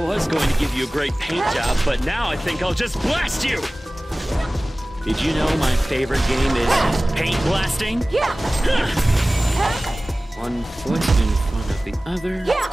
I was going to give you a great paint job, but now I think I'll just blast you! Did you know my favorite game is paint blasting? Yeah! One foot in front of the other. Yeah!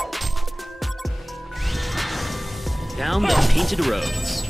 Down the painted roads.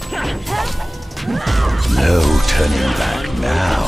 No turning back now.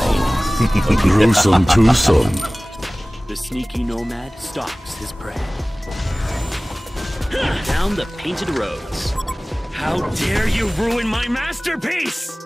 A gruesome twosome. The sneaky nomad stalks his prey. Down the painted roads. How dare you ruin my masterpiece!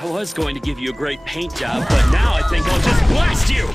I was going to give you a great paint job, but now I think I'll just blast you!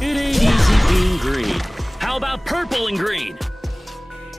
It ain't easy being green. How about purple and green?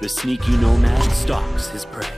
The sneaky nomad stalks his prey.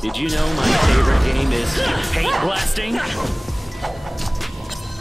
Did you know my favorite game is paint blasting?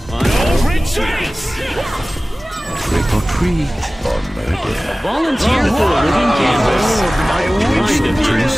No retreats! Trick or treat or murder. Volunteer for a living canvas. Kind of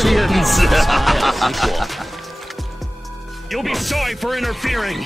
you. You'll be sorry for interfering.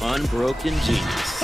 Unbroken genius.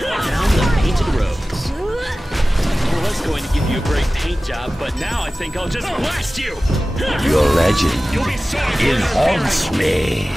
Down the painted roads. I was going to give you a great paint job, but now I think I'll just blast you. Your legend You'll be sorry for it interfering. haunts me.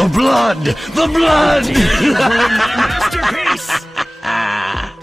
The blood! The blood! You ruined my masterpiece!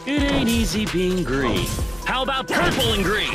It ain't easy being green. How about purple and green?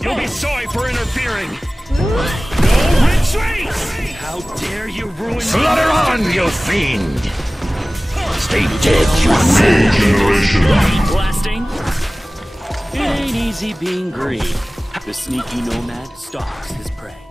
You'll be sorry for interfering. No retreats! How dare you ruin Slaughter on, you fiend! Stay dead, you fool! paint blasting? It ain't easy being green. The sneaky nomad stalks his prey.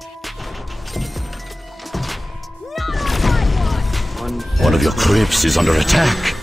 One One of your crypts is under attack.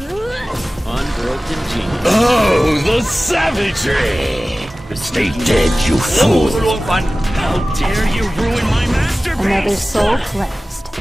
unbroken genius. Oh, the savagery! Stay dead, you fool! How dare you ruin my masterpiece! Another soul cleansed.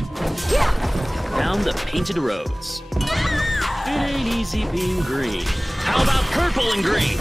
Down the painted roads. It ain't easy being green. How about purple and green?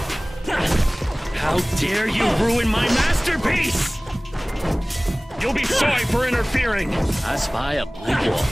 How dare you ruin my masterpiece! You'll be sorry for interfering. I spy a blank wall.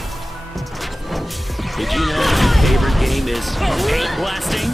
Did you know my favorite game is paint blasting?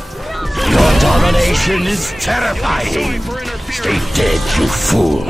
Your domination is terrifying! for Stay dead, you fool!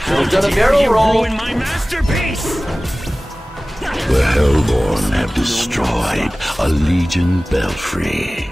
How done a barrel you roll. ruin my masterpiece! The Hellborn have destroyed a Legion Belfry.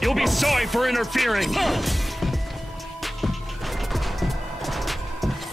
You'll be sorry for interfering.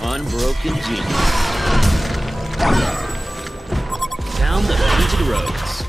Unbroken genius. Sound the painted roads.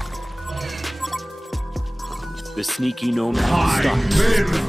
The sneaky gnome. stopped. I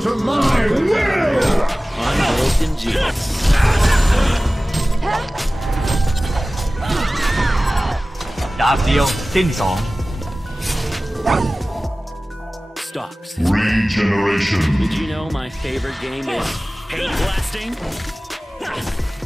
to my will! Unbroken genius. Đáp tiêu, tinh sổ. Stops. Regeneration. Did you know my favorite game is hate blasting?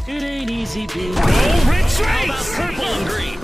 It ain't easy being. Oh, rich How about purple and green?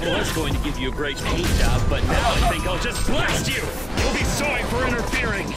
I was going to give you a great paint job, but now I think I'll just blast you! You'll be sorry for interfering!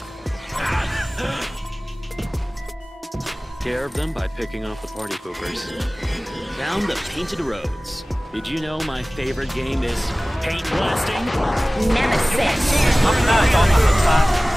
Care of them by picking off the party poopers. Down the painted roads. Did you know my favorite game is paint blasting? Nemesis! I'm not on the top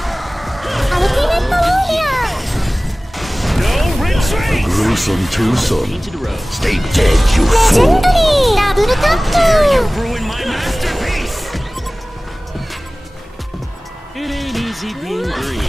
retreats! Gruesome twosome. Stay dead, you fool! Double dare you ruin my masterpiece! It ain't easy being green.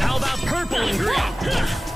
How about purple and green?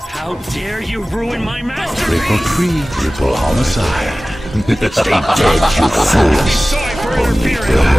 How dare you ruin my masterpiece! treat, triple homicide. Stay dead, you fool! For The.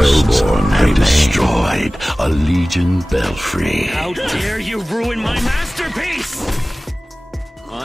Hellborn have destroyed a Legion Belfry. How dare you ruin my masterpiece!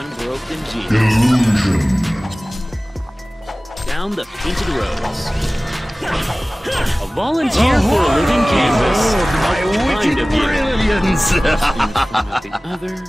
Unbroken. Illusion. Down the painted roads. A volunteer for a living canvas. Oh, my Kind of brilliance! The other.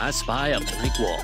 I spy a blank wall.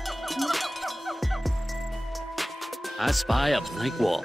I spy a blank wall.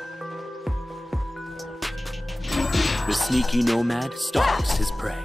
The sneaky nomad stalks his prey.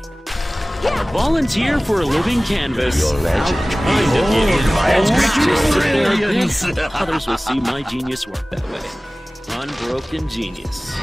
A volunteer for a living canvas. Your legend. Kind of you. my Just sit there and brilliance. think. Others will see my genius work that way. Unbroken genius.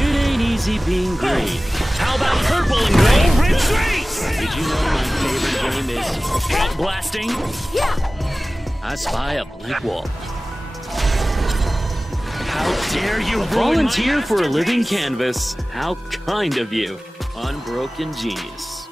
It ain't easy being green. How about purple and green? Oh, retreat! Did you know my favorite game is paint blasting? Yeah. I spy a blank wall. How dare you volunteer for a living canvas? How kind of you. Unbroken genius.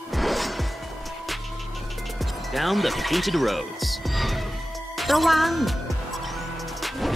Down the painted roads. ระวัง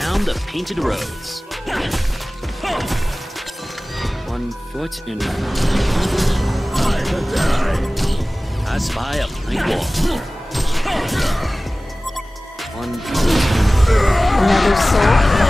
Down the painted roads. One foot in I spy a blank wall. One foot another soul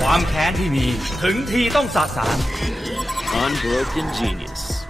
ความแค้นที่มี ถึงทีต้องสะสาง Unbroken genius.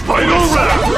Final round!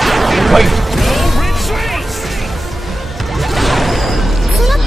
Fight! No retreats! Good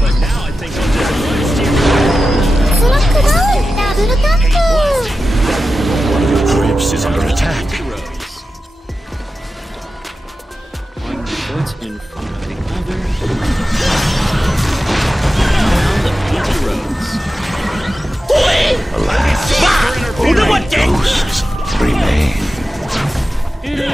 but now I think I'll just you. Double! Your corpse is under attack. One foot in front.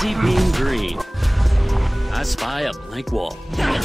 Easy being green. I spy a blank wall. I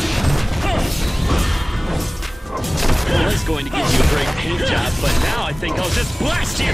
was going to give you a great paint job, but now I think I'll just blast you!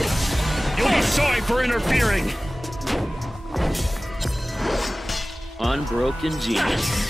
You'll be sorry for interfering! Unbroken genius.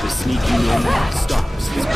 The sneaky nomad stops his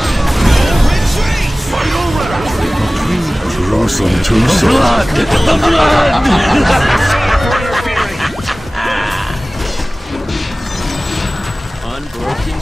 Gruesome twosome. Blood! unbroken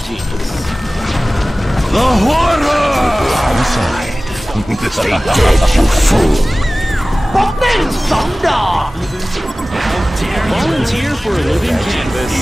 genius. The horror! Homicide. Stay dead, you fool. Volunteer for a living canvas.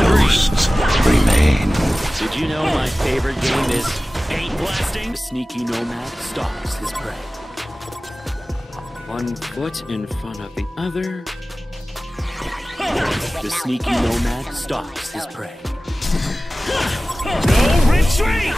Ghosts remain. Did you know my favorite game is paint blasting? The sneaky nomad stalks his prey. One foot in front of the other. The sneaky nomad stalks his prey. No retreat!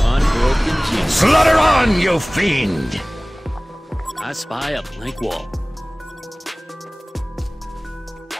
Unbroken genius. Slaughter on, you fiend! I spy a blank wall.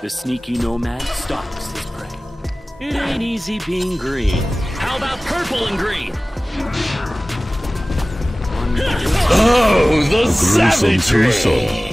The sneaky nomad stalks his prey. It ain't easy being green. How about purple and green? Oh, the gruesome twosome.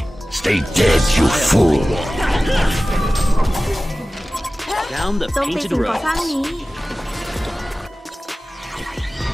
Stay dead, you fool! Down the painted road.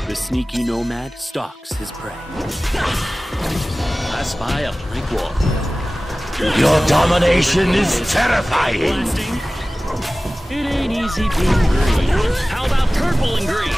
The sneaky nomad stalks his prey. I spy a plank wall. Your domination is terrifying! It ain't easy being green. How about purple and green?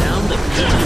Down Yeah.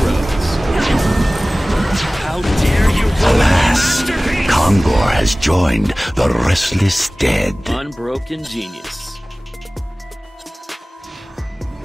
has joined the restless dead. Unbroken genius.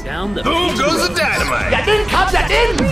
Down the. Boom goes the dynamite! That didn't come, that didn't!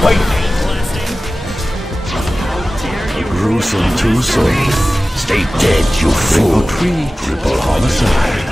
Wait! A gruesome twosome. Stay dead, you fool! Tree. Triple homicide.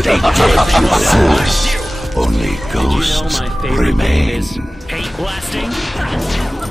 Stay dead, you fools. Only ghosts you know remain. Hate blasting?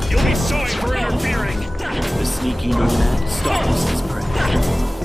You'll be sorry for interfering! The sneaky nomad stalks his prey. In front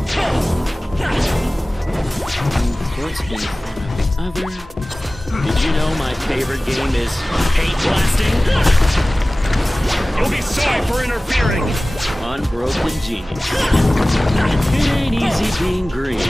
other. Did you know my favorite game is paint blasting? You'll be sorry for interfering. Unbroken genius. It ain't easy being green.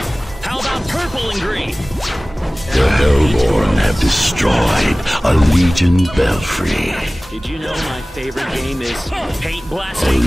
How about purple and green? The Hellborn have destroyed a Legion belfry. Did you know my favorite game is paint A?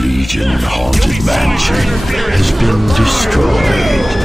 Legion haunted mansion has been destroyed.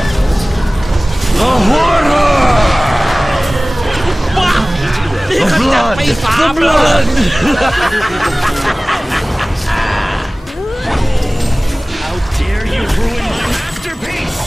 The horror! The blood! The blood! How dare you ruin my masterpiece?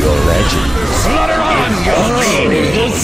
Your legend. Slaughter on, your fiend! The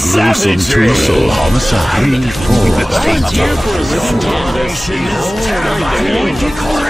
Gruesome triple homicide. Three, four. A living canvas.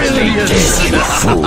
State dead, you fool.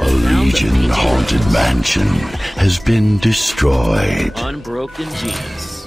A Legion haunted mansion has been destroyed. Unbroken jeans.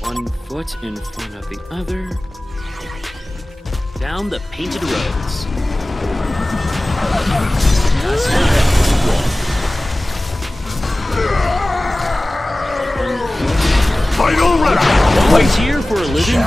One foot in front of the other. Down the painted roads.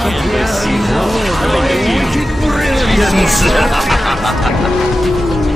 A living canvas.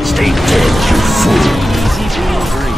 Stay dead, you fool. Easy blue green.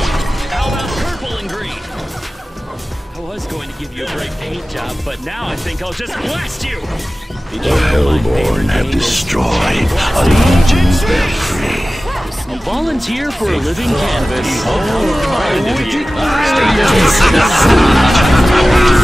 How about purple and green? I was going to give you a great paint job, but now I think I'll just blast you! The you know my favorite Hellborn have destroyed a Legion belfry. Volunteer for a living canvas. Kind of you.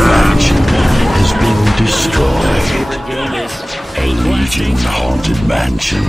Mansion has been destroyed. Favorite game is A Legion haunted mansion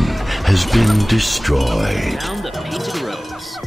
has been destroyed. down the painted roads.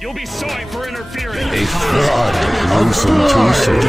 You'll be sorry for interfering. A flood of gruesome twosome.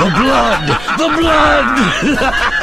The blood! The blood!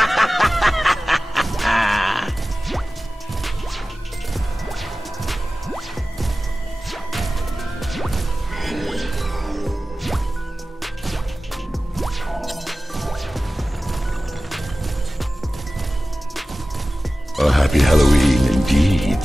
A happy Halloween indeed.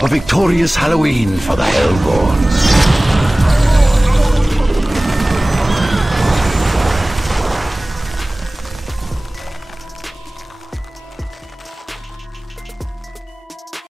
A victorious Halloween for the Hellborns.